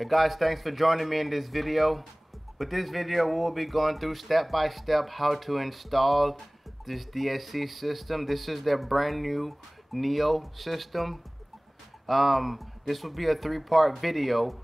Hey guys, thanks for joining me in this video. With this video, we'll be going through step by step how to install this DSC system. This is their brand new Neo system. Um, this will be a three-part video.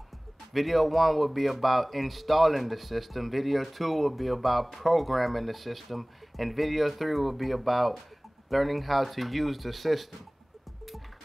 Video one will be about installing the system. Video two will be about programming the system. And video three will be about learning how to use the system.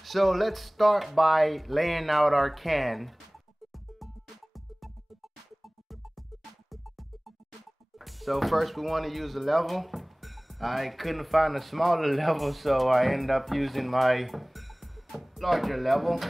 So let's start by laying out our can. So first we want to use a level. I couldn't find a smaller level so I ended up using my larger level.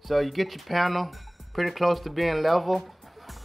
So you get your panel pretty close to being level.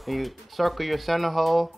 And you circle your center hole.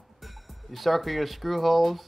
You circle your screw holes.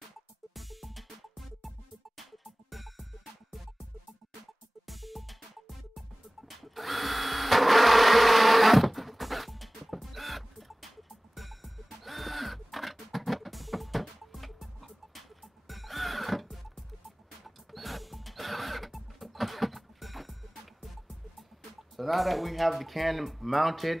Now that we have the can mounted,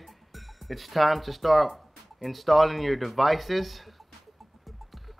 it's time to start installing your devices.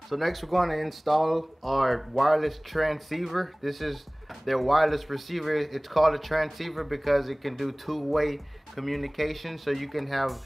So next we're going to install our wireless transceiver. This is their wireless receiver. It's called a transceiver because it can do two-way communication. So you can have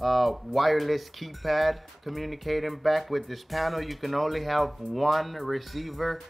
uh, wireless keypad communicating back with this panel. You can only have one receiver.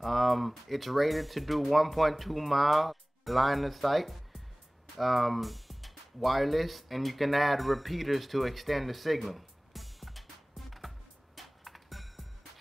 Um, it's rated to do 1.2 mile line of sight um, wireless and you can add repeaters to extend the signal.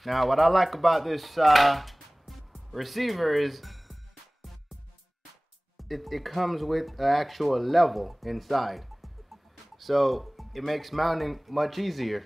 Now what I like about this uh, receiver is it, it comes with an actual level inside. So it makes mounting much easier.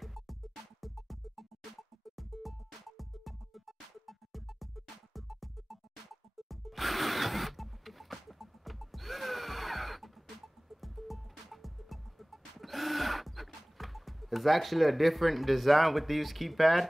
There's actually a different design with these keypad.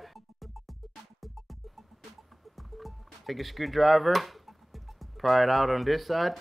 Take a screwdriver, pry it out on this side.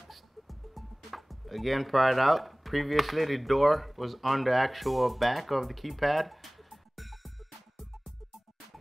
Again, pry it out. Previously, the door was on the actual back of the keypad.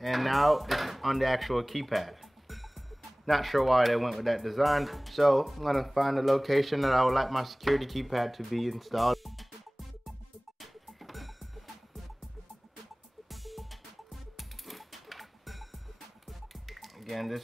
And now it's on the actual keypad. Not sure why they went with that design. So I'm gonna find the location that I would like my security keypad to be installed.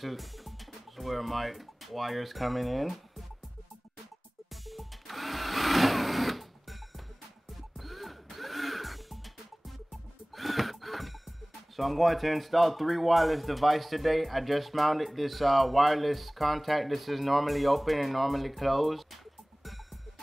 This is, where my wire's coming in. So I'm going to install three wireless devices today. I just mounted this uh, wireless contact. This is normally open and normally closed.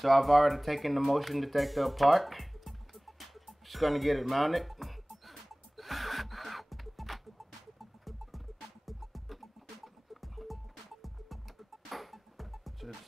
So I've already taken the motion detector apart. Just gonna get it mounted.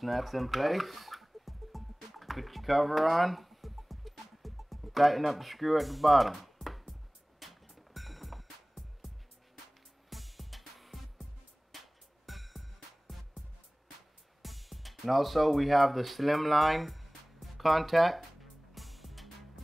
Snaps in place. Put your cover on. Tighten up the screw at the bottom. And also we have the slimline contact.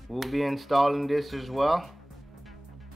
We'll be installing this as well.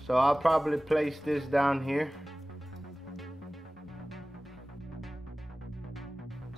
So I'll probably place this down here.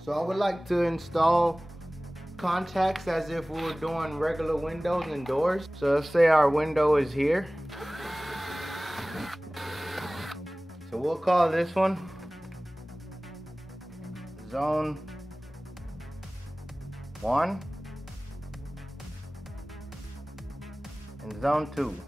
So I would like to install contacts as if we were doing regular windows and doors. So let's say our window is here. So we'll call this one zone one and zone two.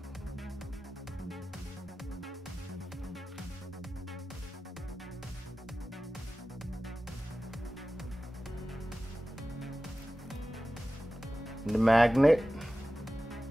The magnet.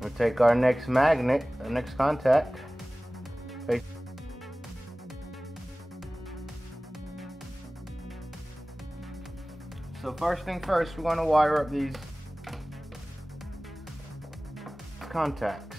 We'll take our next magnet, our next contact. So first thing first, we're going to wire up these contacts.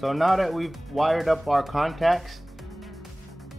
So now that we've wired up our contacts,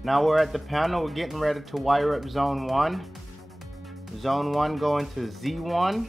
now we're at the panel, we're getting ready to wire up zone one. Zone one going to Z1.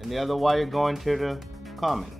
And the other wire going to the common.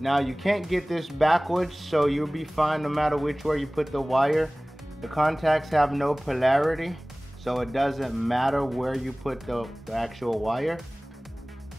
Now you can't get this backwards, so you'll be fine no matter which way you put the wire. The contacts have no polarity, so it doesn't matter where you put the, the actual wire.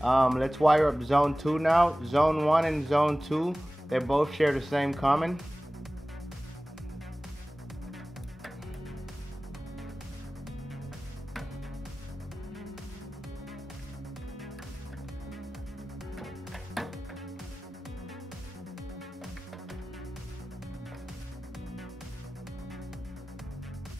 Um, let's wire up zone 2 now. Zone 1 and zone 2, they both share the same common.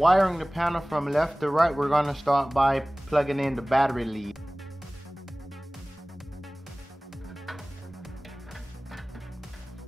Wiring the panel from left to right, we're going to start by plugging in the battery lead.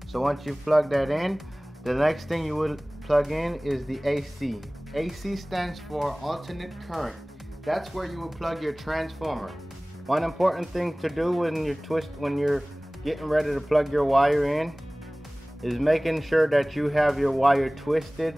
So once you plug that in, the next thing you will plug in is the AC. AC stands for alternate current. That's where you will plug your transformer. One important thing to do when you twist when you're getting ready to plug your wire in is making sure that you have your wire twisted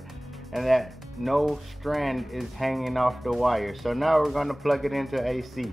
and that no strand is hanging off the wire. So now we're going to plug it into AC.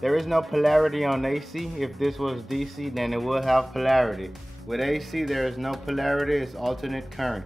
There is no polarity on AC. If this was DC, then it will have polarity. With AC, there is no polarity, it's alternate current.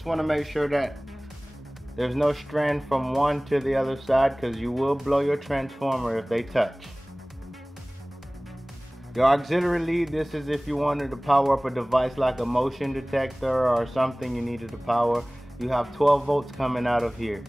Just want to make sure that there's no strand from one to the other side because you will blow your transformer if they touch. Your auxiliary lead, this is if you wanted to power up a device like a motion detector or something you needed to power. You have 12 volts coming out of here.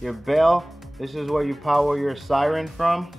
Your bell, this is where you power your siren from.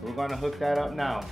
We're going to hook that up now.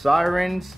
Sirens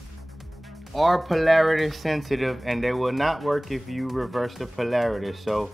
are polarity sensitive and they will not work if you reverse the polarity. So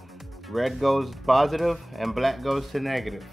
red goes positive and black goes to negative.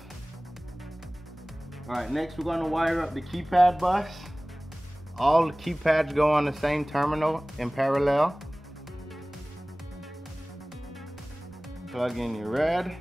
All right, next we're gonna wire up the keypad bus. All the keypads go on the same terminal in parallel. Plug in your red.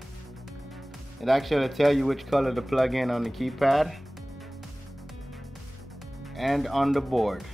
It actually will tell you which color to plug in on the keypad and on the board.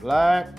Black,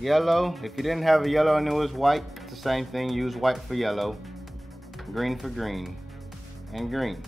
yellow. If you didn't have a yellow and it was white, it's the same thing. Use white for yellow, green for green, and green.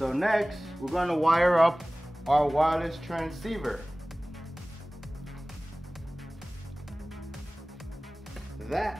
So next, we're going to wire up our wireless transceiver. That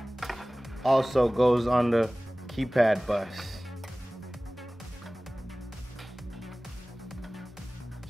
also goes on the keypad bus.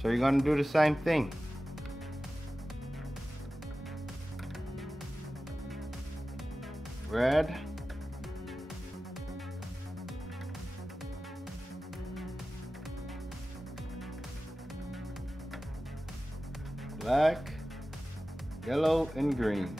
So you're gonna do the same thing. Red. Black, yellow, and green.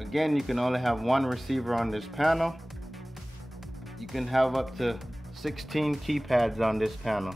Again, you can only have one receiver on this panel. You can have up to 16 keypads on this panel.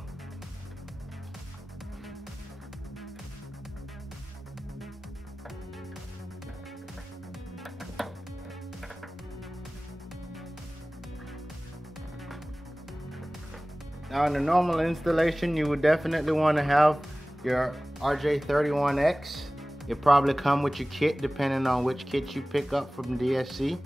Now in a normal installation, you would definitely want to have your RJ31X it probably come with your kit depending on which kit you pick up from DSC.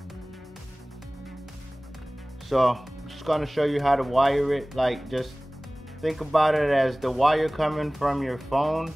So I'm just gonna show you how to wire it. Like just think about it as the wire coming from your phone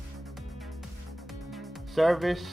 service,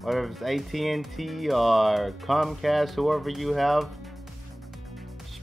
whether it's AT&T or Comcast, whoever you have. Just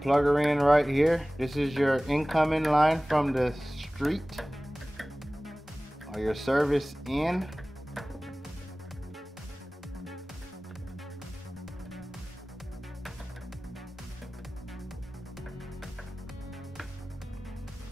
plug her in right here. This is your incoming line from the street or your service in.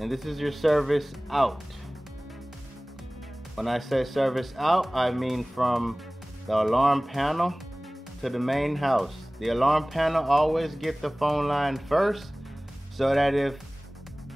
And this is your service out. When I say service out, I mean from the alarm panel to the main house. The alarm panel always get the phone line first so that if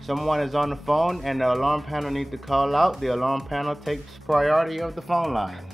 someone is on the phone and the alarm panel need to call out, the alarm panel takes priority of the phone line.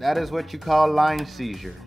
That is what you call line seizure.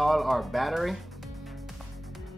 Install our battery.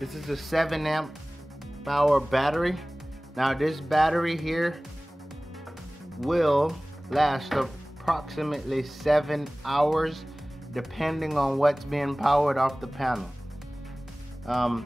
This is a 7 amp power battery. Now this battery here will last approximately 7 hours depending on what's being powered off the panel. Um,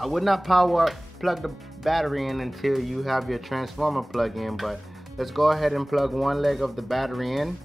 I would not power plug the battery in until you have your transformer plug in but let's go ahead and plug one leg of the battery in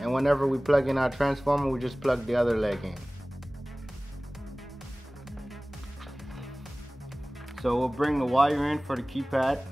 and whenever we plug in our transformer we just plug the other leg in. So we'll bring the wire in for the keypad.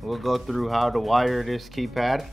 We'll go through how to wire this keypad.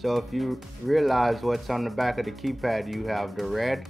So if you realize what's on the back of the keypad you have the red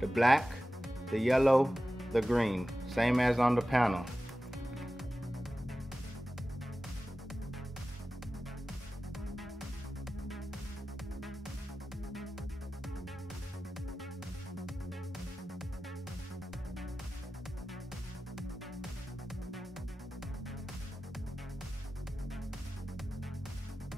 the black the yellow the green same as on the panel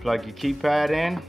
plug your keypad in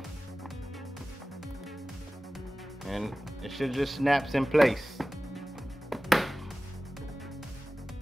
and it should just snaps in place.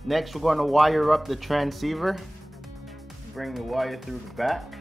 Next we're going to wire up the transceiver. Bring the wire through the back.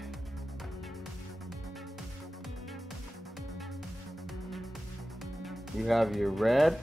You have your red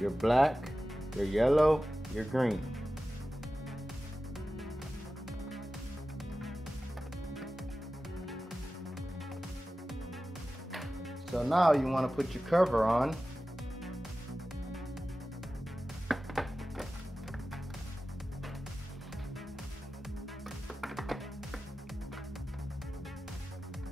your black your yellow your green So now you want to put your cover on.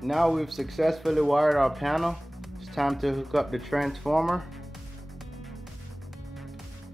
Now we've successfully wired our panel. It's time to hook up the transformer.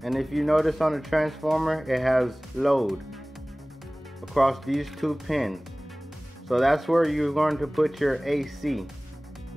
And if you notice on the transformer, it has load across these two pins. So that's where you're going to put your AC.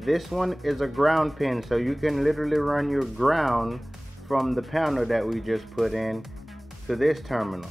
This one is a ground pin, so you can literally run your ground from the panel that we just put in to this terminal.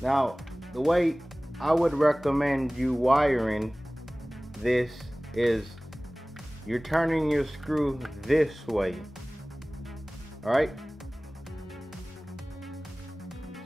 Now, the way I would recommend you wiring this is you're turning your screw this way. All right,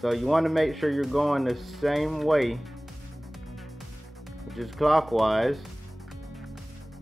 so you want to make sure you're going the same way, which is clockwise,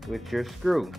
with your screw.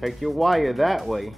Take your wire that way.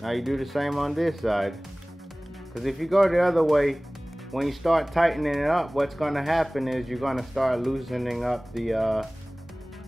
Now you do the same on this side. Because if you go the other way, when you start tightening it up, what's going to happen is you're going to start loosening up the, uh,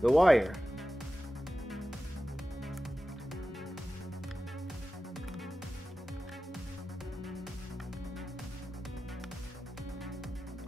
the wire.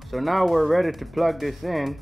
So now we're ready to plug this in.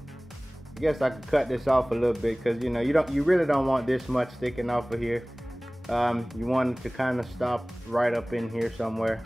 I guess I could cut this off a little bit because you know you don't you really don't want this much sticking off of here. Um, you want it to kind of stop right up in here somewhere.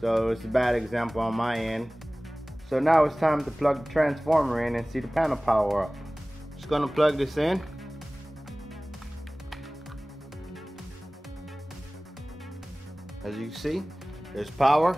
So it's a bad example on my end. So now it's time to plug the transformer in and see the panel power up. Just gonna plug this in. As you see, there's power.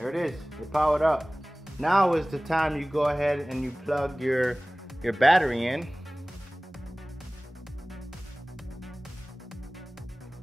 There it is, it powered up. Now is the time you go ahead and you plug your your battery in.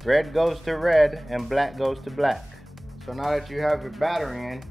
Red goes to red and black goes to black. So now that you have your battery in,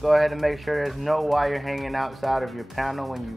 go ahead and make sure there's no wire hanging outside of your panel when you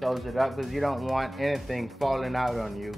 close it up because you don't want anything falling out on you.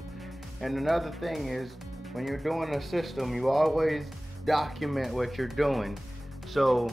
And another thing is when you're doing a system, you always document what you're doing. So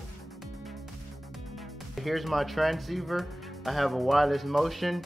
here's my transceiver. I have a wireless motion,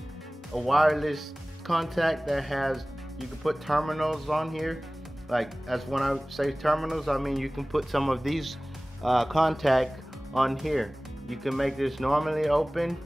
a wireless contact that has, you can put terminals on here. Like as when I say terminals, I mean you can put some of these uh, contact on here. You can make this normally open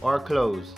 or close.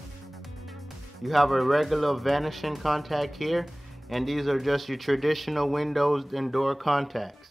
You have a regular vanishing contact here and these are just your traditional windows and door contacts.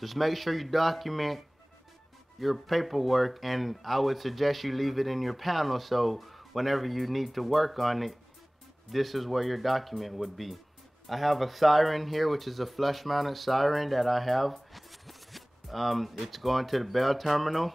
Just make sure you document your paperwork and I would suggest you leave it in your panel so whenever you need to work on it this is where your document would be. I have a siren here which is a flush mounted siren that I have. Um, it's going to the bell terminal.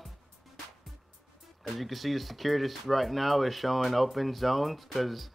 As you can see the security right now is showing open zones because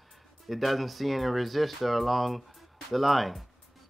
it doesn't see any resistor along the line.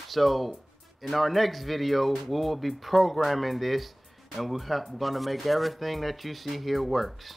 So in our next video we will be programming this and we we're to make everything that you see here works.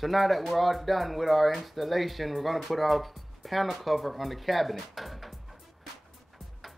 So now that we're all done with our installation, we're to put our panel cover on the cabinet.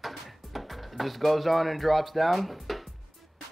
It just goes on and drops down.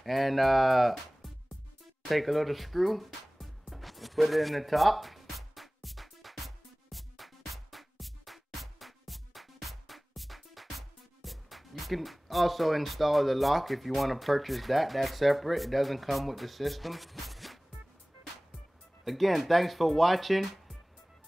And uh, take a little screw and put it in the top. Can also install the lock if you want to purchase that. That's separate. It doesn't come with the system. Again, thanks for watching.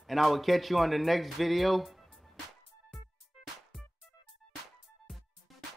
And I will catch you on the next video.